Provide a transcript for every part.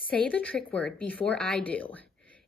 Say the trick word before I do.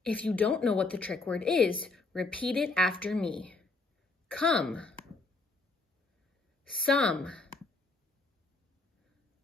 If you don't know what the trick word is, repeat it after me. Come. Some.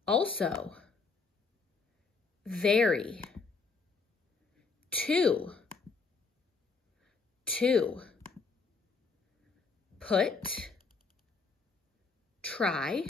Also. Very. Two. Two. Put. Try.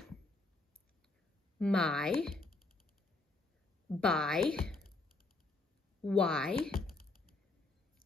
My. By. Why.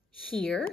Here.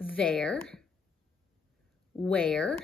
There. Where.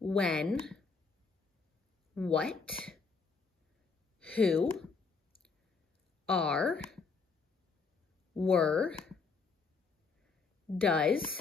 When. What. Who. Are. Were. Does.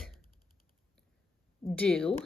Do.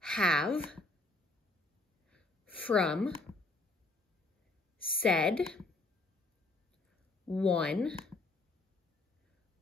Have. From said, one,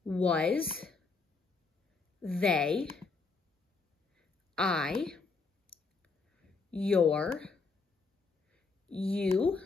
was, they, I, your, you,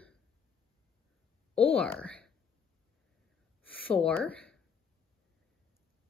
or, for,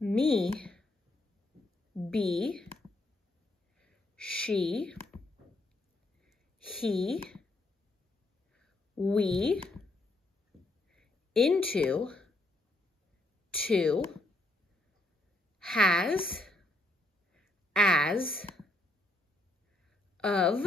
me, be, she, he, we, into, to, has, as, of,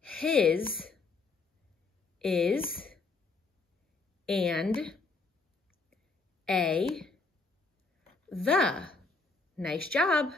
his, is, and, a, the. Nice job.